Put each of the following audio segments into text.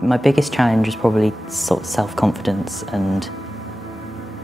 My biggest challenge was probably sort of self-confidence and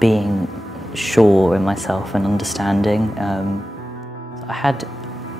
being sure in myself and understanding. Um, I had a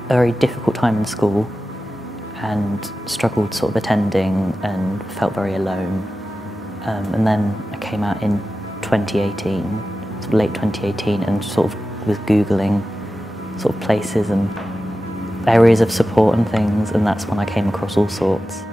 very difficult time in school and struggled sort of attending and felt very alone. Um, and then I came out in 2018, sort of late 2018, and sort of was Googling sort of places and areas of support and things, and that's when I came across Allsorts.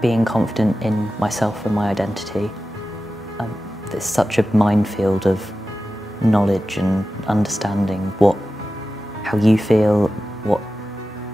Being confident in myself and my identity. Um, there's such a minefield of knowledge and understanding what, how you feel, what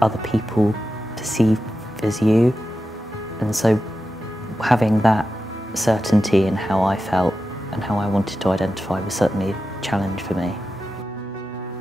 other people perceive as you. And so having that certainty in how I felt and how I wanted to identify was certainly a challenge for me.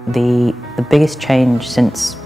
The, the biggest change since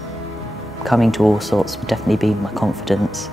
coming to Allsorts would definitely be my confidence.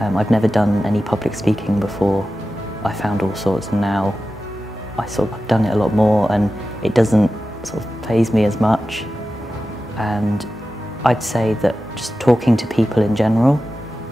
Um, I've never done any public speaking before I found Allsorts and now I sort of done it a lot more and it doesn't sort of faze me as much. And I'd say that just talking to people in general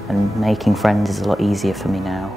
and making friends is a lot easier for me now.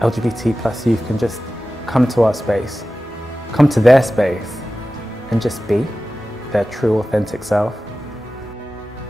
LGBT plus youth can just come to our space, come to their space and just be their true authentic self.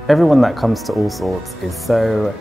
Everyone that comes to Allsorts is so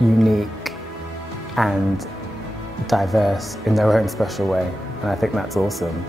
unique and diverse in their own special way and I think that's awesome.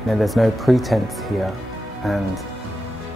You know, there's no pretense here and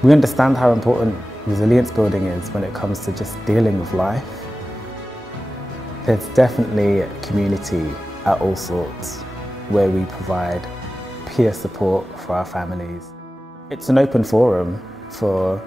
we understand how important resilience building is when it comes to just dealing with life. There's definitely community at Allsorts where we provide peer support for our families. It's an open forum for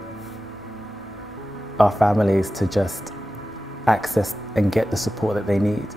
our families to just access and get the support that they need.